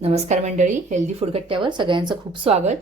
नमस्कार मंडळी हेल्दी फुडकट्ट्यावर सगळ्यांचं खूप स्वागत.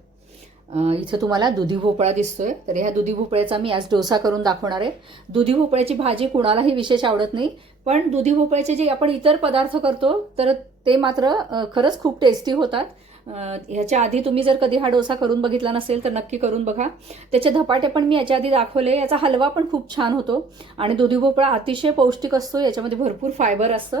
इथं तुम्हाला दुधी भोपळा दिसतोय. तर ह्या दुधी भोपळ्याचा मी आज डोसा करून दाखवणार आहे. दुधी भोपळ्याची भाजी कुणालाही विशेष आवडत नाही पण दुधी भोपळ्याचे जे आपण इतर पदार्थ करतो तर ते मात्र खरंच खूप टेस्टी होतात. ह्याच्या आधी तुम्ही जर कधी हा डोसा करून बघितला नसेल तर नक्की करून बघा. त्याचे धपाटे पण मी याच्या आधी दाखवले. याचा हलवा पण खूप छान होतो. आणि दुधी भोपळा अतिशय पौष्टिक असतो. याच्यामध्ये भरपूर फायबर असतं.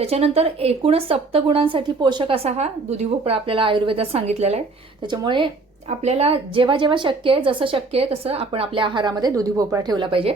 त्याच्यानंतर एकूणच सप्तगुणांसाठी पोषक असा हा दुधी भोपळा आपल्याला आयुर्वेदात सांगितलेला आहे. त्याच्यामुळे आपल्याला जेव्हा जेव्हा शक्य आहे जसं शक्य आहे तसं आपण आपल्या आहारामध्ये दुधी भोपळा ठेवला पाहिजे.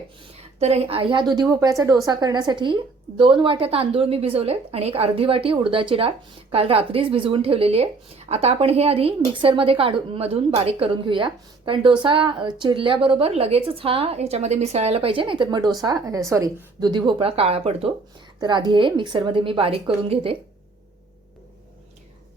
तर ह्या दुधी भोपळ्याचा डोसा करण्यासाठी दोन वाट्या तांदूळ मी भिजवलेत आणि एक अर्धी वाटी उडदाची डाळ काल रात्रीच भिजवून ठेवलेली आहे. आता आपण हे आधी मिक्सरमध्ये काढू मधून बारीक करून घेऊया. कारण डोसा चिरल्याबरोबर लगेचच हा ह्याच्यामध्ये मिसळायला पाहिजे नाही तर मग डोसा सॉरी दुधी भोपळा काळा पडतो. तर आधी हे मिक्सरमध्ये मी बारीक करून घेते.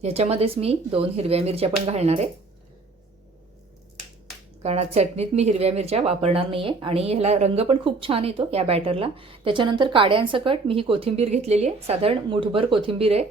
याच्यामध्येच मी दोन हिरव्या मिरच्या पण घालणार आहे. कारण आज चटणीत मी हिरव्या मिरच्या वापरणार नाही आहे आणि ह्याला रंग पण खूप छान येतो या बॅटरला. त्याच्यानंतर काड्यांसकट मी ही कोथिंबीर घेतलेली आहे. साधारण मुठभर कोथिंबीर आहे.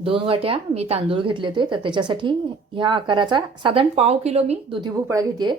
दोन वाट्या मी तांदूळ घेतले होते. तर त्याच्यासाठी ह्या आकाराचा साधारण पाव किलो मी दुधी भोपळा घेते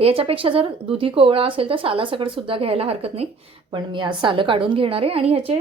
याच्यापेक्षा जर दुधी कोवळा असेल तर सालासकट सुद्धा घ्यायला हरकत नाही. पण मी आज सालं काढून घेणार आहे आणि ह्याचे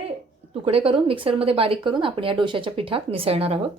तुकडे करून मिक्सरमध्ये बारीक करून आपण या डोशाच्या पिठात मिसळणार आहोत.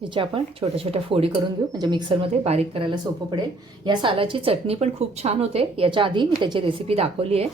ह्याच्या आपण छोट्या छोट्या फोडी करून घेऊ. म्हणजे मिक्सरमध्ये बारीक करायला सोपं पडेल. या सालाची चटणी पण खूप छान होते. याच्या आधी मी त्याची रेसिपी दाखवली आहे.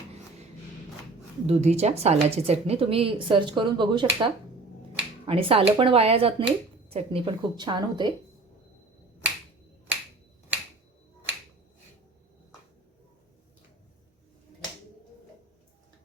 दुधीच्या सालाची चटणी तुम्ही सर्च करून बघू शकता. आणि सालं पण वाया जात नाही. चटणी पण खूप छान होते.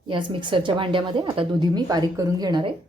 याच मिक्सरच्या भांड्यामध्ये आता दुधी मी बारीक करून घेणार आहे.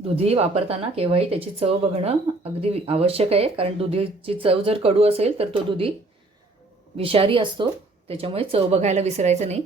दुधी वापरताना केव्हाही त्याची चव बघणं अगदी आवश्यक आहे. कारण दुधीची चव जर कडू असेल तर तो दुधी विषारी असतो. त्याच्यामुळे चव बघायला विसरायचं नाही.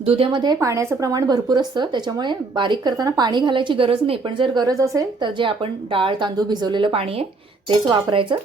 दुधामध्ये पाण्याचं प्रमाण भरपूर असतं. त्याच्यामुळे बारीक करताना पाणी घालायची गरज नाही. पण जर गरज असेल तर जे आपण डाळ तांदूळ भिजवलेलं पाणी आहे तेच वापरायचं.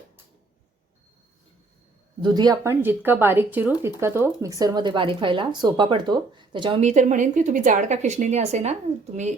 दुधी आपण जितका बारीक चिरू तितका तो मिक्सरमध्ये बारीक व्हायला सोपा पडतो. त्याच्यामुळे मी तर म्हणेन की तुम्ही जाड का खिसणीने असे ना तुम्ही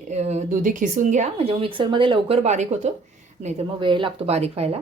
दुधी खिसून घ्या. म्हणजे मग मिक्सरमध्ये लवकर बारीक होतो. नाही तर मग वेळ लागतो बारीक व्हायला.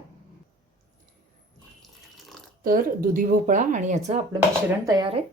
तर दुधी भोपळा आणि याचं आपलं मिश्रण तयार आहे.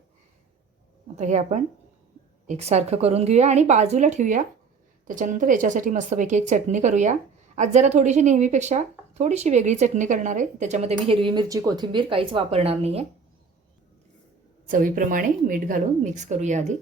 आता हे आपण एकसारखं करून घेऊया आणि बाजूला ठेवूया. त्याच्यानंतर याच्यासाठी मस्तपैकी एक चटणी करूया. आज जरा थोडीशी नेहमीपेक्षा थोडीशी वेगळी चटणी करणार आहे. त्याच्यामध्ये मी हिरवी मिरची कोथिंबीर काहीच वापरणार नाही आहे चवीप्रमाणे मीठ घालून मिक्स करूया आधी.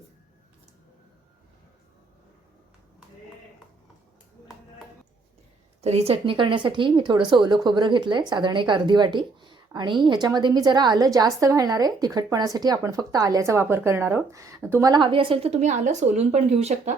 तर ही चटणी करण्यासाठी मी थोडंसं ओलं खोबरं घेतलं आहे साधारण एक अर्धी वाटी. आणि ह्याच्यामध्ये मी जरा आलं जास्त घालणार आहे. तिखटपणासाठी आपण फक्त आल्याचा वापर करणार आहोत. तुम्हाला हवी असेल तर तुम्ही आलं सोलून पण घेऊ शकता.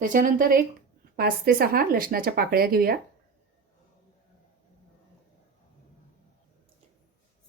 त्याच्यानंतर एक पाच ते सहा लसणाच्या पाकळ्या घेऊया.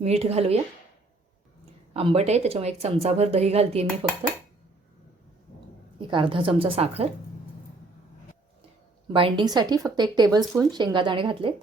मीठ घालूया. आंबट आहे त्याच्यामुळे एक चमचाभर दही घालते मी फक्त. एक अर्धा चमचा साखर. बाइंडिंगसाठी फक्त एक टेबलस्पून शेंगादाणे घातलेत.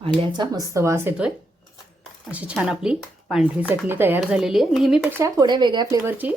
आल्याचा मस्त वास येतोय. अशी छान आपली पांढरी चटणी तयार झालेली आहे. नेहमीपेक्षा थोड्या वेगळ्या फ्लेवरची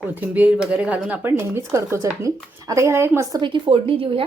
कोथिंबीर वगैरे घालून आपण नेहमीच करतो चटणी. आता ह्याला एक मस्तपैकी फोडणी देऊया.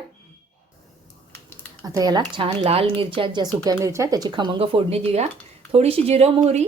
आता याला छान लाल मिरच्या ज्या सुक्या मिरच्या त्याची खमंग फोडणी देऊया. थोडीशी जिरं मोहरी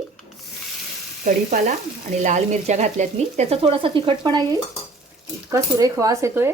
कढीपाला आणि लाल मिरच्या घातल्यात मी. त्याचा थोडासा तिखटपणा येईल. इतका सुरेख वास येतोय.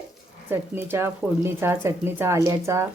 चटणीच्या फोडणीचा चटणीचा आल्याचा.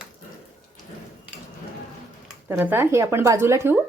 तर आता हे आपण बाजूला ठेवू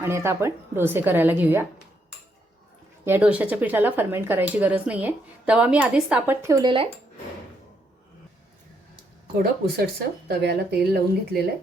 आणि आता आपण डोसे करायला घेऊया. या डोशाच्या पिठाला फर्मेंट करायची गरज नाही आहे तवा मी आधीच तापत ठेवलेला आहे. थोडं पुसटसं तव्याला तेल लावून घेतलेलं आहे.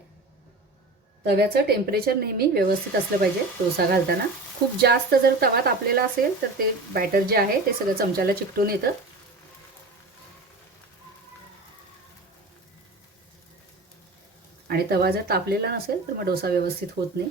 तव्याचं टेम्परेचर नेहमी व्यवस्थित असलं पाहिजे. डोसा घालताना खूप जास्त जर तवा तापलेला असेल तर ते बॅटर जे आहे ते सगळं चमच्याला चिकटून येतं. आणि तवा जर तापलेला नसेल तर मग डोसा व्यवस्थित होत नाही.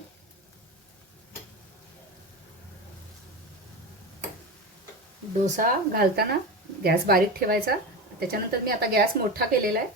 डोसा घालताना गॅस बारीक ठेवायचा. त्याच्यानंतर मी आता गॅस मोठा केलेला आहे.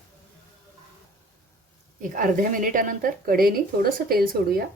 एक अर्ध्या मिनिटानंतर कडेने थोडंसं तेल सोडूया.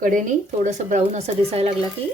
कडेने थोडंसं ब्राऊन असं दिसायला लागला की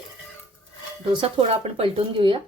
डोसा थोडा आपण पलटून घेऊया.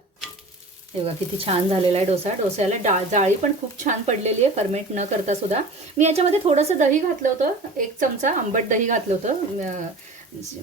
हे बघा किती छान झालेला आहे डोसा. डोस्याला डा जाळी पण खूप छान पडलेली आहे फर्मेंट न करता सुद्धा. मी याच्यामध्ये थोडंसं दही घातलं होतं एक चमचा आंबट दही घातलं होतं.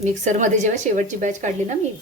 मिक्सरमध्ये जेव्हा शेवटची बॅच काढली ना मी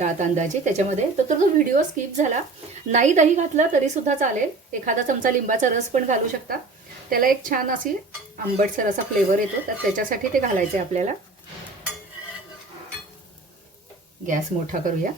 दात तांदळाची त्याच्यामध्ये तर तो जो व्हिडिओ स्किप झाला. नाही दही घातलं तरी सुद्धा चालेल. एखादा चमचा लिंबाचा रस पण घालू शकता. त्याला एक छान अशी आंबटसर असा फ्लेवर येतो. तर त्याच्यासाठी ते घालायचे आपल्याला. गॅस मोठा करूया.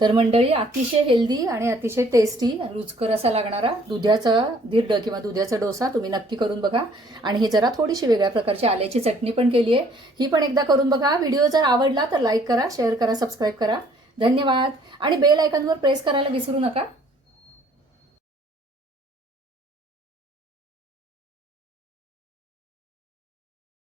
तर मंडळी अतिशय हेल्दी आणि अतिशय टेस्टी रुचकर असा लागणारा दुधाचा धिरड किंवा दुधाचा डोसा तुम्ही नक्की करून बघा. आणि हे जरा थोडीशी वेगळ्या प्रकारची आल्याची चटणी पण केली आहे ही पण एकदा करून बघा. व्हिडिओ जर आवडला तर लाईक करा शेअर करा सबस्क्राईब करा. धन्यवाद. आणि बेल आयकॉनवर प्रेस करायला विसरू नका.